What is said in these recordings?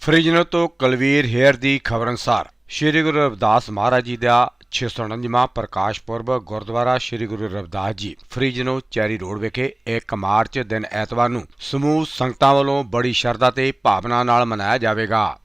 ਫਰੀਜਨੋ ਤੋਂ ਕਲਵੀਰ ਹੇਅਰ ਦੀ ਖਬਰ ਅਨੁਸਾਰ ਸ੍ਰੀ ਗੁਰੂ ਰਵਿਦਾਸ ਮਹਾਰਾਜ ਜੀ ਦਾ 649ਵਾਂ ਪ੍ਰਕਾਸ਼ ਪੁਰਬ ਗੁਰਦੁਆਰਾ ਸ੍ਰੀ ਗੁਰੂ ਰਵਿਦਾਸ ਜੀ ਫਰੀਜਨੋ ਚੈਰੀ ਰੋਡ ਵਿਖੇ 1 ਮਾਰਚ ਦਿਨ ਐਤਵਾਰ ਨੂੰ ਸਮੂਹ ਸੰਗਤਾਂ ਵੱਲੋਂ ਬੜੀ ਸ਼ਰਧਾ ਤੇ ਭਾਵਨਾ ਨਾਲ ਮਨਾਇਆ ਜਾਵੇਗਾ।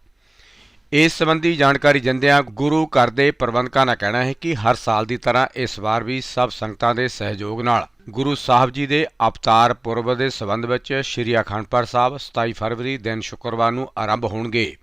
ਇਸ ਸੰਬੰਧੀ ਜਾਣਕਾਰੀ ਦਿੰਦਿਆਂ ਗੁਰੂ ਘਰ ਦੇ ਪ੍ਰਬੰਧਕਾਂ ਦਾ ਕਹਿਣਾ ਹੈ ਕਿ ਹਰ ਸਾਲ ਦੀ ਤਰ੍ਹਾਂ ਇਸ ਵਾਰ ਵੀ ਸਭ ਸੰਗਤਾਂ ਦੇ ਸਹਿਯੋਗ ਨਾਲ ਗੁਰੂ ਸਾਹਿਬ ਜੀ ਦੇ ਅਵਤਾਰ ਪੁਰਬ ਦੇ ਸੰਬੰਧ ਵਿੱਚ ਸ੍ਰੀ ਅਖੰਡਪੁਰ ਸਾਹਿਬ 27 ਫਰਵਰੀ ਦਿਨ ਸ਼ੁੱਕਰਵਾਰ ਨੂੰ ਆਰੰਭ ਹੋਣਗੇ।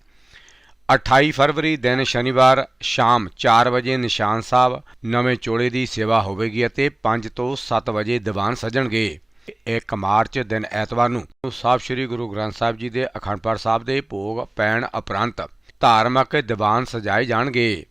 28 ਫਰਵਰੀ ਦਿਨ ਸ਼ਨੀਵਾਰ ਸ਼ਾਮ 4 ਵਜੇ ਨਿਸ਼ਾਨ ਸਾਹਿਬ ਨਵੇਂ ਚੋਲੇ ਦੀ ਸੇਵਾ ਹੋਵੇਗੀ ਅਤੇ 5 ਤੋਂ 7 ਵਜੇ ਦੀਵਾਨ ਸਜਣਗੇ। 1 ਮਾਰਚ ਦਿਨ ਐਤਵਾਰ ਨੂੰ ਸਾਹਿਬ ਸ੍ਰੀ ਗੁਰੂ ਗ੍ਰੰਥ ਸਾਹਿਬ ਜੀ ਦੇ ਅਖੰਡਪੁਰ ਸਾਹਿਬ ਦੇ ਭੋਗ ਪੈਣ ਉਪਰੰਤ ਧਾਰਮਿਕ ਦੀਵਾਨ ਸਜਾਏ ਜਾਣਗੇ।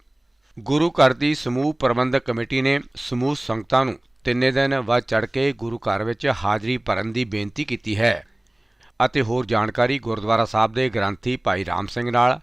ਗੁਰੂ ਘਰ ਦੀ ਸਮੂਹ ਪ੍ਰਬੰਧਕ ਕਮੇਟੀ ਨੇ ਸਮੂਹ ਸੰਗਤਾਂ ਨੂੰ ਤਿੰਨੇ ਦਿਨ ਵੱਧ ਚੜ ਕੇ ਗੁਰੂ ਘਰ ਵਿੱਚ ਹਾਜ਼ਰੀ ਭਰਨ ਦੀ ਬੇਨਤੀ ਕੀਤੀ ਹੈ। ਅਤੇ ਹੋਰ ਜਾਣਕਾਰੀ ਗੁਰਦੁਆਰਾ ਸਾਹਿਬ ਦੇ ਗ੍ਰੰਥੀ ਭਾਈ ਰਾਮ ਸਿੰਘ ਨਾਲ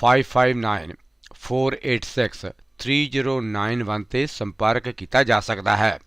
559 486 3091 ਤੇ ਸੰਪਰਕ ਕੀਤਾ ਜਾ ਸਕਦਾ ਹੈ।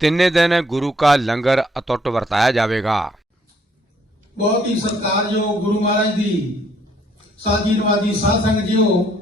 ਤਿੰਨੇ ਦਿਨ ਗੁਰੂ ਕਾ ਲੰਗਰ ਅਤੁੱਟ ਵਰਤਾਇਆ ਜਾਵੇਗਾ। ਬਹੁਤ ਹੀ ਸਤਿਕਾਰਯੋਗ ਗੁਰੂ ਮਹਾਰਾਜ ਦੀ ਸਾਜੀ ਨਵਾਜੀ ਸਾਧ ਸੰਗਤ ਜੀਓ,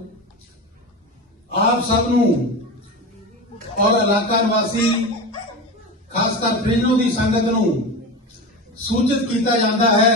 ਆਪ ਸਭ ਨੂੰ ਔਰ ਇਲਾਕਾ ਨਿਵਾਸੀ, ਖਾਸ ਕਰ ਫਰੀਨੋ ਦੀ ਸੰਗਤ ਨੂੰ ਸੂਚਿਤ ਕੀਤਾ ਜਾਂਦਾ ਹੈ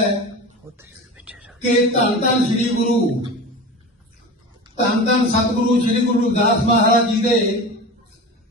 ਕਿ ਧੰਨ ਧੰਨ ਸ੍ਰੀ ਗੁਰੂ, ਧੰਨ ਧੰਨ ਸਤਿਗੁਰੂ ਸ੍ਰੀ ਗੁਰੂ ਰਵਿਦਾਸ ਮਹਾਰਾਜ ਜੀ ਦੇ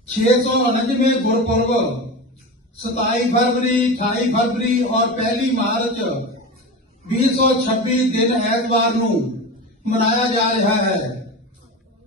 649ਵੇਂ ਗੁਰਪੁਰਬ 27 ਫਰਵਰੀ 28 ਫਰਵਰੀ ਔਰ 1 ਮਾਰਚ 2026 ਦਿਨ ਐਤਵਾਰ ਨੂੰ ਮਨਾਇਆ ਜਾ ਰਿਹਾ ਹੈ।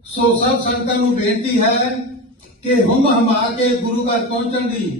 ਸੋ ਸਭ ਸੰਗਤਾਂ ਨੂੰ ਬੇਨਤੀ ਹੈ ਕਿ ਹੁਮ ਹਮਾ ਕੇ ਗੁਰੂ ਘਰ ਪਹੁੰਚਣ ਦੀ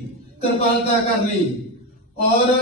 ਕਿਰਪਾਲਤਾ ਕਰਨੀ ਔਰ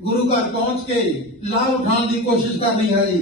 ਗੁਰੂ ਘਰ ਪਹੁੰਚ ਕੇ ਲਾਭ ਉਠਾਉਣ ਦੀ ਕੋਸ਼ਿਸ਼ ਕਰਨੀ ਹੈ ਜੀ।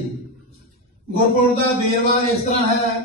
ਗੁਰਪੁਰਬ ਦਾ ਵੇਰਵਾ ਇਸ ਤਰ੍ਹਾਂ ਹੈ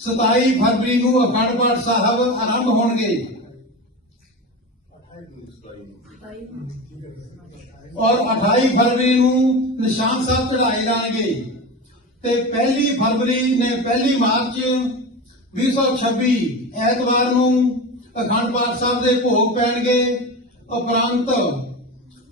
27 ਫਰਵਰੀ ਨੂੰ ਅਖੰਡ ਪਾਠ ਸਾਹਿਬ ਆਰੰਭ ਹੋਣਗੇ। ਔਰ 28 ਫਰਵਰੀ ਨੂੰ ਨਿਸ਼ਾਨ ਸਾਹਿਬ ਚੜਾਏ ਜਾਣਗੇ। ਤੇ ਪਹਿਲੀ ਫਰਵਰੀ ਨੇ ਪਹਿਲੀ ਮਾਰਚ 2026 ਐਤਵਾਰ ਨੂੰ ਅਖੰਡ ਪਾਠ ਸਾਹਿਬ ਦੇ ਭੋਗ ਪੈਣਗੇ, ਉਪਰੰਤ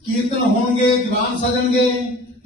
ਕੀਰਤਨ ਹੋਣਗੇ ਦੀਵਾਨ ਸਜਣਗੇ,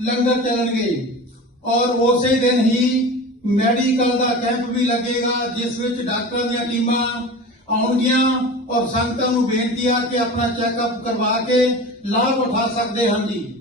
ਲੰਗਰ ਚੱਲਣਗੇ। ਔਰ ਉਸੇ ਦਿਨ ਹੀ ਮੈਡੀਕਲ ਦਾ ਕੈਂਪ ਵੀ ਲੱਗੇਗਾ, ਜਿਸ ਵਿੱਚ ਡਾਕਟਰਾਂ ਦੀਆਂ ਟੀਮਾਂ ਆਉਣਗੀਆਂ ਔਰ ਸੰਗਤਾਂ ਨੂੰ ਬੇਨਤੀ ਆ ਕਿ ਆਪਣਾ ਚੈੱਕਅਪ ਕਰਵਾ ਕੇ ਲਾਭ ਉਠਾ ਸਕਦੇ ਹਨ ਜੀ।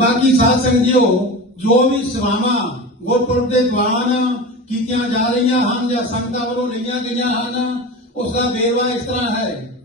ਬਾਕੀ ਸਾਧ ਸੰਗਤ ਜੋ ਵੀ ਸੇਵਾਵਾਂ ਗੁਰਪੁਰਬ ਦੇ ਦੌਰਾਨ ਕੀਤੀਆਂ ਜਾ ਰਹੀਆਂ ਹਨ ਜਾਂ ਸੰਗਤਾਂ ਵੱਲੋਂ ਲਈਆਂ ਗਈਆਂ ਹਨ ਉਸ ਦਾ ਵੇਰਵਾ ਇਸ ਤਰ੍ਹਾਂ ਹੈ।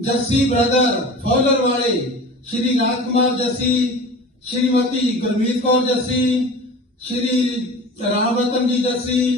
ਜੱਸੀ ਬ੍ਰਦਰ ਫੌਲਰ ਵਾਲੇ, ਸ਼੍ਰੀ ਰਾਜ ਜੱਸੀ, ਸ਼੍ਰੀਮਤੀ ਗੁਰਮੀਤ ਕੌਰ ਜੱਸੀ, ਸ਼੍ਰੀ ਰਾਮ ਰਤਨ ਜੀ ਜੱਸੀ,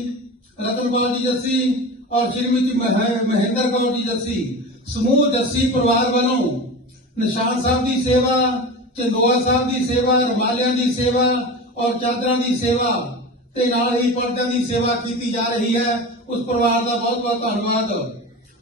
ਰਤਨਪਾਲ ਜੀ ਜੱਸੀ ਔਰ ਸ਼੍ਰੀਮਤੀ ਮਹਿੰਦਰ ਕੌਰ ਜੀ ਜੱਸੀ। ਸਮੂਹ ਜੱਸੀ ਪਰਿਵਾਰ ਵੱਲੋਂ ਨਿਸ਼ਾਨ ਸਾਹਿਬ ਦੀ ਸੇਵਾ ਚੰਦੋਆ ਸਾਹਿਬ ਦੀ ਸੇਵਾ, ਰਮਾਲਿਆਂ ਦੀ ਸੇਵਾ ਔਰ ਚਾਦਰਾਂ ਦੀ ਸੇਵਾ ਤੇ ਨਾਲ ਹੀ ਪਰਦਿਆਂ ਦੀ ਸੇਵਾ ਕੀਤੀ ਜਾ ਰਹੀ ਹੈ। ਉਸ ਪਰਿਵਾਰ ਦਾ ਬਹੁਤ ਬਹੁਤ ਧੰਨਵਾਦ।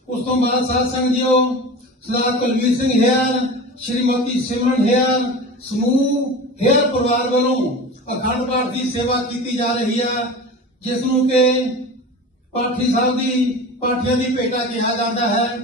ਉਸ ਤੋਂ ਬਾਅਦ ਸਾਧ ਸੰਗਤ ਜੀਓ, ਸਰਦਾਰ ਕੁਲਵੀਰ ਸਿੰਘ ਹੇਅਰ, ਸ਼੍ਰੀਮਤੀ ਸਿਮਰਨ ਹੇਅਰ, ਸਮੂਹ ਹੇਅਰ ਪਰਿਵਾਰ ਵੱਲੋਂ ਅਖੰਡ ਪਾਠ ਦੀ ਸੇਵਾ ਕੀਤੀ ਜਾ ਰਹੀ ਹੈ, ਜਿਸ ਨੂੰ ਕਿ ਪਾਠੀ ਸਾਹਿਬ ਦੀ, ਪਾਠੀਆਂ ਦੀ ਭੇਟਾ ਕਿਹਾ ਜਾਂਦਾ ਹੈ।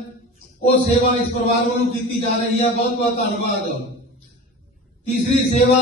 ਉਹ ਸੇਵਾ ਇਸ ਪਰਿਵਾਰ ਵੱਲੋਂ ਕੀਤੀ ਜਾ ਰਹੀ ਹੈ। ਬਹੁਤ ਬਹੁਤ ਧੰਨਵਾਦ। ਤੀਸਰੀ ਸੇਵਾ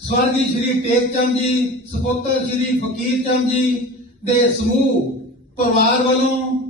ਸਵਰਗੀ ਸ਼੍ਰੀ ਟੇਕ ਚੰਦ ਜੀ, ਸੁਪੁੱਤਰ ਸ਼੍ਰੀ ਫਕੀਰ ਚੰਦ ਜੀ ਦੇ ਸਮੂਹ, ਪਰਿਵਾਰ ਵੱਲੋਂ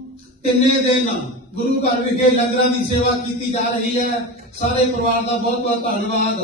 ਤਿੰਨੇ ਦਿਨ ਗੁਰੂ ਘਰ ਵਿਖੇ ਲੰਗਰਾਂ ਦੀ ਸੇਵਾ ਕੀਤੀ ਜਾ ਰਹੀ ਹੈ। ਸਾਰੇ ਪਰਿਵਾਰ ਦਾ ਬਹੁਤ ਬਹੁਤ ਧੰਨਵਾਦ।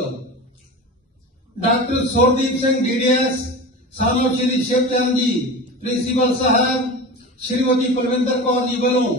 ਡਾਕਟਰ ਸੁਰਦੀਪ ਸਿੰਘ ਡੀਡੀਐਸ ਸਾਨੂੰ ਸ਼੍ਰੀ ਸ਼ਿਵਚੰਦ ਜੀ, ਪ੍ਰਿੰਸੀਪਲ ਸਾਹਿਬ, ਸ਼੍ਰੀਮਤੀ ਪਰਵਿੰਦਰ ਕੌਰ ਜੀ ਵੱਲੋਂ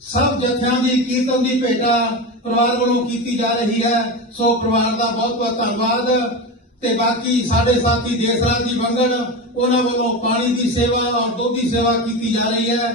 ਸਭ ਜਥਿਆਂ ਦੀ ਕੀਰਤਨ ਦੀ ਭੇਟਾ ਪਰਿਵਾਰ ਵੱਲੋਂ ਕੀਤੀ ਜਾ ਰਹੀ ਹੈ। ਸੋ ਪਰਿਵਾਰ ਦਾ ਬਹੁਤ ਬਹੁਤ ਧੰਨਵਾਦ। ਤੇ ਬਾਕੀ ਸਾਡੇ ਸਾਥੀ ਦੇਸਰਾਜ ਦੀ ਬੰਗੜ ਉਹਨਾਂ ਵੱਲੋਂ ਪਾਣੀ ਦੀ ਸੇਵਾ ਔਰ ਦੁੱਧ ਦੀ ਸੇਵਾ ਕੀਤੀ ਜਾ ਰਹੀ ਹੈ।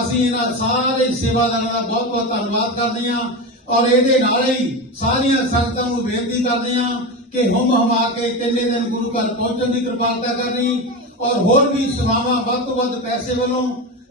ਅਸੀਂ ਇਹਨਾਂ ਸਾਰੇ ਸੇਵਾਦਾਰਾਂ ਦਾ ਬਹੁਤ ਬਹੁਤ ਧੰਨਵਾਦ ਕਰਦੇ ਹਾਂ ਔਰ ਇਹਦੇ ਨਾਲ ਹੀ ਸਾਰੀਆਂ ਸੰਗਤਾਂ ਨੂੰ ਬੇਨਤੀ ਕਰਦੇ ਹਾਂ ਕਿ ਹੁਮ ਹਮਾ ਕੇ ਤਿੰਨੇ ਦਿਨ ਗੁਰੂ ਘਰ ਪਹੁੰਚਣ ਦੀ ਕਿਰਪਾਲਤਾ ਕਰਨੀ ਔਰ ਹੋਰ ਵੀ ਸੇਵਾਵਾਂ ਵੱਧ ਤੋਂ ਵੱਧ ਪੈਸੇ ਵੱਲੋਂ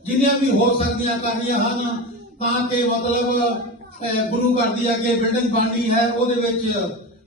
ਜਿੰਨੀਆਂ ਵੀ ਹੋ ਸਕਦੀਆਂ ਕਰਨੀਆਂ ਹਨ, ਤਾਂ ਕਿ ਮਤਲਬ ਗੁਰੂ ਘਰ ਦੀ ਅੱਗੇ ਬਿਲਡਿੰਗ ਬਣਨੀ ਹੈ, ਉਹਦੇ ਵਿੱਚ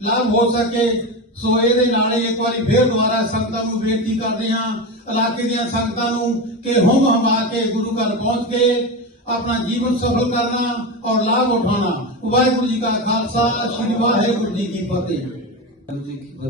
ਲਾਭ ਹੋ ਸਕੇ। ਸੋ ਇਹਦੇ ਨਾਲ ਇੱਕ ਵਾਰੀ ਫੇਰ ਦੁਬਾਰਾ ਸੰਗਤਾਂ ਨੂੰ ਬੇਨਤੀ ਕਰਦੇ ਹਾਂ, ਇਲਾਕੇ ਦੀਆਂ ਸੰਗਤਾਂ ਨੂੰ ਕਿ ਹਮ ਹਮਾ ਕੇ ਗੁਰੂ ਘਰ ਪਹੁੰਚ ਕੇ ਆਪਣਾ ਜੀਵਨ ਸਫਲ ਕਰਨਾ ਔਰ ਲਾਭ ਉਠਾਉਣਾ। ਵਾਹਿਗੁਰੂ ਜੀ ਕਾ ਖਾਲਸਾ, ਸ੍ਰੀ ਵਾਹਿਗੁਰੂ ਜੀ ਕੀ ਫਤਿਹ।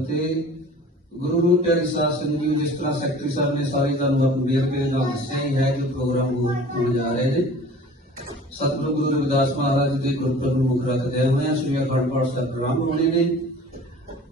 ਜੀ ਗੁਰੂ ਰੂਪ ਪਿਆਰੀ ਸਾਹਿਬ ਜਿਸ ਤਰ੍ਹਾਂ ਸੈਕਟਰੀ ਸਾਹਿਬ ਨੇ ਸਾਰੀ ਤੁਹਾਨੂੰ ਆਪਣੀ ਵੇਰ ਨਾਲ ਦੱਸਿਆ ਹੀ ਹੈ ਕਿ ਪ੍ਰੋਗਰਾਮ ਹੋ ਜਾ ਰਹੇ ਨੇ ਸਤਿਗੁਰੂ ਗੁਰੂ ਰਵਿਦਾਸ ਮਹਾਰਾਜ ਦੇ ਗੁਰਪੁਰਬ ਨੂੰ ਮੁੱਖ ਰੱਖਦੇ ਹੋਏ ਸ੍ਰੀ ਅਖੰਡ ਪਾਠ ਸਾਹਿਬ ਪ੍ਰੋਗਰਾਮ ਹੋਣੇ ਨੇ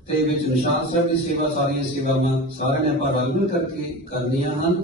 ਤੇ ਵਿੱਚ ਨਿਸ਼ਾਨ ਸਾਹਿਬ ਦੀ ਸੇਵਾ, ਸਾਰੀਆਂ ਸੇਵਾਵਾਂ ਸਾਰਿਆਂ ਨੇ ਆਪਾਂ ਰਲ ਮਿਲ ਕਰਕੇ ਕਰਨੀਆਂ ਹਨ।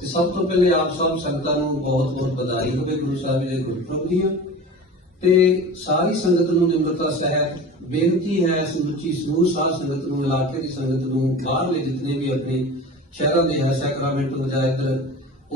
ਤੇ ਸਭ ਤੋਂ ਪਹਿਲੇ ਆਪ ਸਭ ਸੰਗਤਾਂ ਨੂੰ ਬਹੁਤ ਬਹੁਤ ਵਧਾਈ ਹੋਵੇ ਗੁਰੂ ਸਾਹਿਬ ਦੇ ਗੁਰਪੁਰਬ ਦੀਆਂ। ਤੇ ਸਾਰੀ ਸੰਗਤ ਨੂੰ ਨਿਮਰਤਾ ਸਹਿਤ ਬੇਨਤੀ ਹੈ, ਸਮੁੱਚੀ ਸਮੂਹ ਸਾਧ ਸੰਗਤ ਨੂੰ, ਇਲਾਕੇ ਦੀ ਸੰਗਤ ਨੂੰ ਬਾਹਰਲੇ ਜਿਤਨੇ ਵੀ ਆਪਣੇ ਸ਼ਹਿਰਾਂ ਦੇ ਹੈ ਸੈਕਰਾਮੈਂਟੋ ਮਜਾਇਤ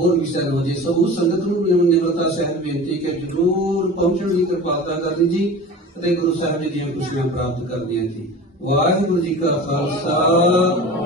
ਹੋਰ ਵੀ ਸਨ ਹੋ ਜੇ ਸਭ ਉਸ ਸੰਗਤ ਨੂੰ ਨਿਮ- ਨਿਮਰਤਾ ਸਹਿਤ ਬੇਨਤੀ ਕਿ ਜਰੂਰ ਪਹੁੰਚਣ ਦੀ ਕਿਰਪਾਲਤਾ ਕਰਨੀ ਜੀ ਅਤੇ ਗੁਰੂ ਸਾਹਿਬ ਜੀ ਦੀਆਂ ਖੁਸ਼ੀਆਂ ਪ੍ਰਾਪਤ ਕਰਨੀਆਂ ਜੀ। ਵਾਹਿਗੁਰੂ ਜੀ ਕਾ ਖਾਲਸਾ,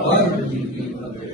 ਵਾਹਿਗੁਰੂ ਜੀ ਕੀ ਫਤਿਹ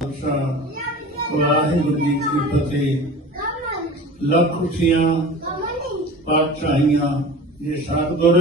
ਖਾਲਸਾ, ਵਾਹਿਗੁਰੂ ਜੀ ਕੀ ਫਤਿਹ। ਲੱਖ ਖੁਸ਼ੀਆਂ ਪਾਤਸ਼ਾਹੀਆਂ ਜੇ ਸਤਿਗੁਰ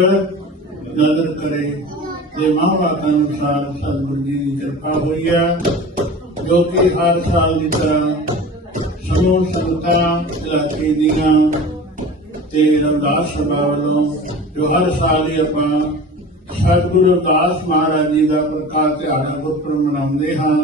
ਨਜ਼ਰ ਕਰੇ, ਜੇ ਮਹਾਂਵਾਕਾਂ ਅਨੁਸਾਰ ਸਤਿਗੁਰ ਜੀ ਦੀ ਕਿਰਪਾ ਹੋਈ ਹੈ ਜੋ ਕਿ ਹਰ ਸਾਲ ਦੀ ਤਰ੍ਹਾਂ ਸਮੂਹ ਸੰਗਤਾਂ, ਇਲਾਕੇ ਦੀਆਂ ਤੇ ਰਮਦਾਸ ਸਭਾ ਵੱਲੋਂ ਜੋ ਹਰ ਸਾਲ ਹੀ ਆਪਾਂ ਸਤਿਗੁਰੂ ਰਵਿਦਾਸ ਮਹਾਰਾਜ ਜੀ ਦਾ ਪ੍ਰਕਾਸ਼ ਦਿਹਾੜਾ ਉੱਪਰ ਮਨਾਉਂਦੇ ਹਾਂ।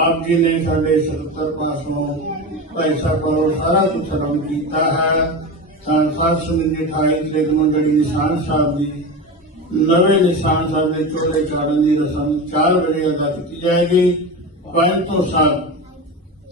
ਆਪ ਜੀ ਨੇ ਸਾਡੇ 77 ਪਾਸੋਂ ਭਾਈ ਸਾਹਿਬ ਕੋਲੋਂ ਸਾਰਾ ਕੁਝ ਸਰਵਣ ਕੀਤਾ ਹੈ। ਸੰਸਾਰ ਸੁਣੀ ਦੀ 28 ਤਰੀਕ ਨੂੰ ਜਿਹੜੀ ਨਿਸ਼ਾਨ ਸਾਹਿਬ ਦੀ, ਨਵੇਂ ਨਿਸ਼ਾਨ ਸਾਹਿਬ ਦੇ ਚੋਲੇ ਚਾੜਨ ਦੀ ਰਸਮ 4 ਵਜੇ ਅਦਾ ਕੀਤੀ ਜਾਏਗੀ। ਤੋਂ ਸੱਤ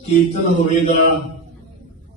ਕੀਰਤਨ ਹੋਵੇਗਾ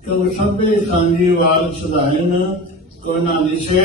ਕਿ ਸਭੇ ਸਾਂਝੀ ਵਾਲ ਸਦਾਇਨ ਕੋ ਨਾ ਦਿਸ਼ੇ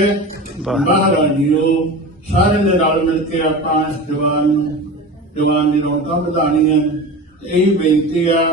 ਮਹਾਰਾਜਿਓ ਸਾਰੇ ਨੇ ਰਲ ਮਿਲ ਕੇ ਆਪਾਂ ਇਸ ਜਵਾਨ ਜਵਾਨ ਦੀ ਰੌਣਕਾਂ ਵਧਾਉਣੀਆਂ। ਤੇ ਇਹ ਬੇਨਤੀ ਆ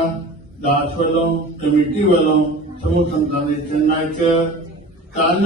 ਦਾਸ ਵੱਲੋਂ ਕਮੇਟੀ ਵੱਲੋਂ ਸਮੂਹ ਸੰਗਤਾਂ ਦੇ ਚਰਨਾਂ 'ਚ ਤਨ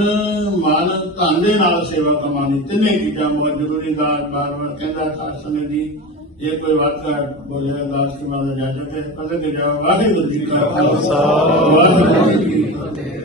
ਮਨ ਧਨ ਦੇ ਨਾਲ ਸੇਵਾ ਕਮਾਉਣੀ ਤਿੰਨੇ ਚੀਜ਼ਾਂ ਬਹੁਤ ਜ਼ਰੂਰੀ ਦਾ ਬਾਰ ਬਾਰ ਕਹਿੰਦਾ ਖਾਸ ਸਮੇਂ ਦੀ ਜੇ ਕੋਈ ਵਾਕ ਬੋਲੇ ਦਾਸ ਕੀ ਮਾਨ ਇਜਾਜ਼ਤ ਹੈ ਪਤਾ ਕਿ ਜਾ ਵਾਹਿਗੁਰੂ ਜੀ ਕਾ ਖਾਲਸਾ ਵਾਹਿਗੁਰੂ ਜੀ ਕੀ ਫਤਿਹ।